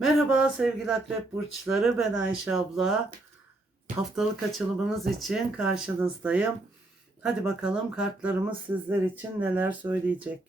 Merhaba sevgili akrep burçları ben Ayşe abla. Haftalık açılımınız için karşınızdayım. Hadi bakalım kartlarımız sizler için neler söyleyecek.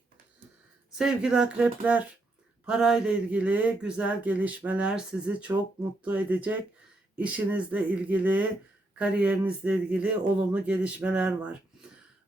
Sevgili akrepler, parayla ilgili güzel gelişmeler sizi çok mutlu edecek. İşinizle ilgili, kariyerinizle ilgili olumlu gelişmeler var.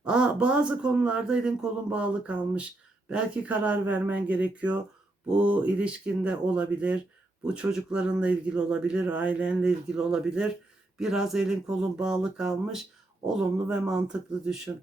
Aa, bazı konularda elin kolun bağlı kalmış. Belki karar vermen gerekiyor. Bu ilişkinde olabilir. Bu çocuklarınla ilgili olabilir, ailenle ilgili olabilir. Biraz elin kolun bağlı kalmış. Olumlu ve mantıklı düşün.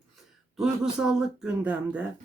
Duygusallık gündemde.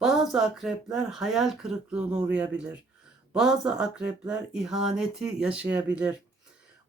Bazı akrepler hayal kırıklığına uğrayabilir. Bazı akrepler ihaneti yaşayabilir.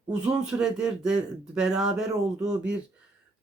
Uzun süredir de beraber olduğu bir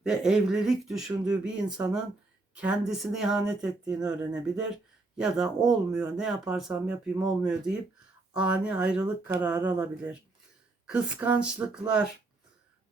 ve evlilik düşündüğü bir insanın kendisine ihanet ettiğini öğrenebilir ya da olmuyor ne yaparsam yapayım olmuyor deyip ani ayrılık kararı alabilir. Kıskançlıklar,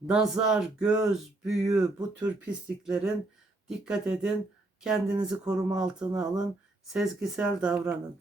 nazar, göz, büyü bu tür pisliklerin dikkat edin. Kendinizi koruma altına alın. Sezgisel davranın.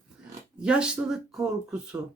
Yaşlılık korkusu,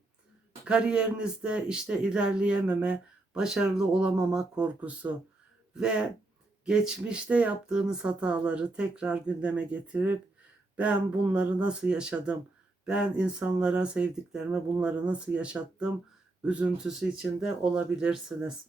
kariyerinizde işte ilerleyememe, başarılı olamama korkusu ve geçmişte yaptığınız hataları tekrar gündeme getirip ben bunları nasıl yaşadım? Ben insanlara, sevdiklerime bunları nasıl yaşattım? Üzüntüsü içinde olabilirsiniz.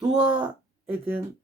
Dua edin.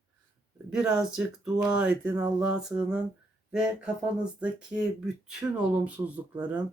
Birazcık dua edin. Allah'a sığının ve kafanızdaki bütün olumsuzlukların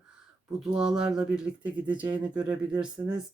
bu dualarla birlikte gideceğini görebilirsiniz.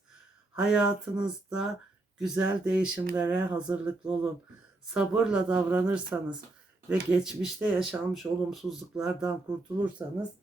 Hayatınızda güzel değişimlere hazırlıklı olun. Sabırla davranırsanız ve geçmişte yaşanmış olumsuzluklardan kurtulursanız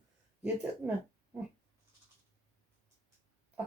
yeter mi? Al.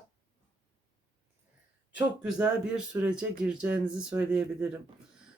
Çok güzel bir sürece gireceğinizi söyleyebilirim.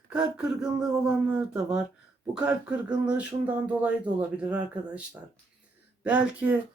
Kalp kırgınlığı olanlar da var. Bu kalp kırgınlığı şundan dolayı da olabilir arkadaşlar. Belki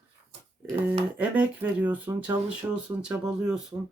e, emek veriyorsun, çalışıyorsun, çabalıyorsun,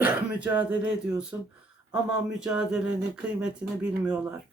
mücadele ediyorsun ama mücadelenin kıymetini bilmiyorlar.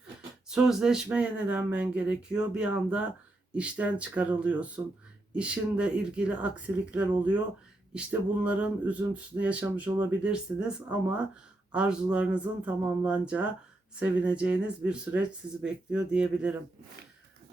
Sözleşme yenilenmen gerekiyor. Bir anda işten çıkarılıyorsun. İşinle ilgili aksilikler oluyor. İşte bunların üzüntüsünü yaşamış olabilirsiniz ama arzularınızın tamamlanacağı, sevineceğiniz bir süreç sizi bekliyor diyebilirim.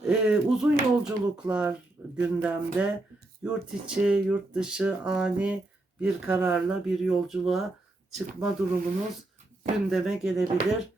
Ee, uzun yolculuklar gündemde. Yurt içi, yurt dışı ani bir kararla bir yolculuğa çıkma durumunuz gündeme gelebilir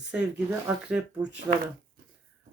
sevgili akrep burçları.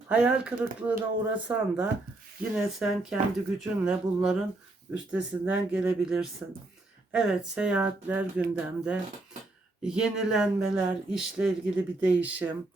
Hayal kırıklığına uğrasan da yine sen kendi gücünle bunların üstesinden gelebilirsin. Evet seyahatler gündemde. Yenilenmeler, işle ilgili bir değişim,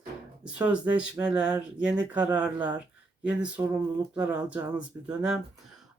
sözleşmeler, yeni kararlar, yeni sorumluluklar alacağınız bir dönem.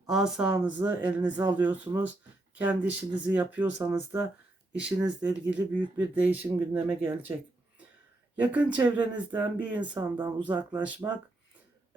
Asanızı elinize alıyorsunuz. Kendi işinizi yapıyorsanız da işinizle ilgili büyük bir değişim gündeme gelecek. Yakın çevrenizden bir insandan uzaklaşmak,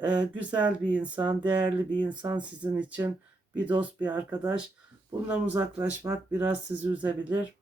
e, güzel bir insan, değerli bir insan sizin için bir dost, bir arkadaş. Bundan uzaklaşmak biraz sizi üzebilir.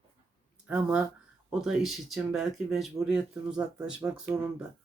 Ama o da iş için belki mecburiyetten uzaklaşmak zorunda.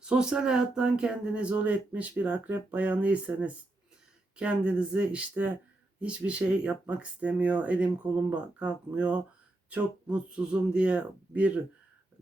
Sosyal hayattan kendini izole etmiş bir akrep bayanıysanız, kendinizi işte hiçbir şey yapmak istemiyor, elim kolum kalkmıyor, çok mutsuzum diye bir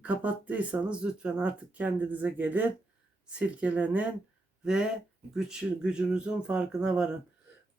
kapattıysanız lütfen artık kendinize gelin, silkelenin ve güç, gücünüzün farkına varın.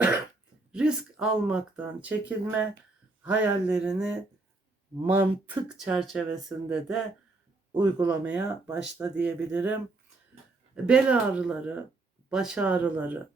Risk almaktan çekinme, hayallerini mantık çerçevesinde de uygulamaya başla diyebilirim. Bel ağrıları, baş ağrıları,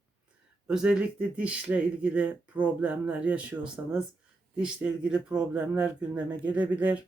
özellikle dişle ilgili problemler yaşıyorsanız dişle ilgili problemler gündeme gelebilir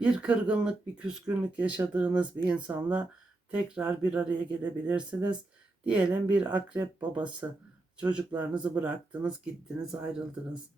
bir kırgınlık, bir küskünlük yaşadığınız bir insanla tekrar bir araya gelebilirsiniz. Diyelim bir akrep babası. Çocuklarınızı bıraktınız, gittiniz, ayrıldınız.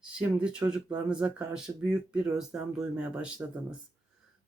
Şimdi çocuklarınıza karşı büyük bir özlem duymaya başladınız.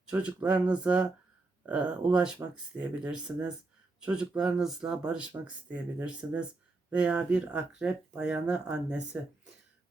Çocuklarınıza e, ulaşmak isteyebilirsiniz. Çocuklarınızla barışmak isteyebilirsiniz. Veya bir akrep bayanı annesi.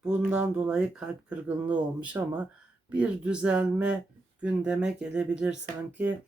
Bundan dolayı kalp kırgınlığı olmuş ama bir düzelme gündeme gelebilir sanki.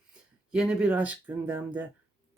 Yeni bir aşk gündemde.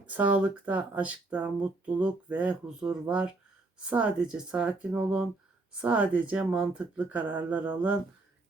Sağlıkta, aşkta mutluluk ve huzur var. Sadece sakin olun. Sadece mantıklı kararlar alın.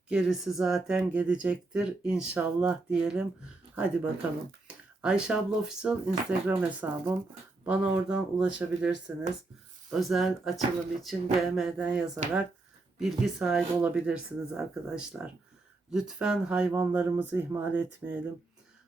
Gerisi zaten gelecektir inşallah diyelim. Hadi bakalım. Ayşe abla Official Instagram hesabım. Bana oradan ulaşabilirsiniz. Özel açılım için DM'den yazarak bilgi sahibi olabilirsiniz arkadaşlar. Lütfen hayvanlarımızı ihmal etmeyelim.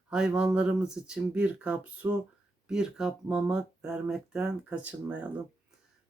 Hayvanlarımız için bir kap su, bir kap mama vermekten kaçınmayalım.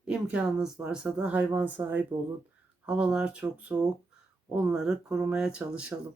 İmkanınız varsa da hayvan sahibi olun. Havalar çok soğuk. Onları korumaya çalışalım.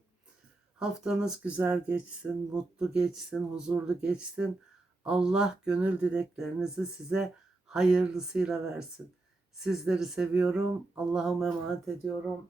Haftanız güzel geçsin, mutlu geçsin, huzurlu geçsin. Allah gönül dileklerinizi size hayırlısıyla versin. Sizleri seviyorum. Allah'ıma emanet ediyorum.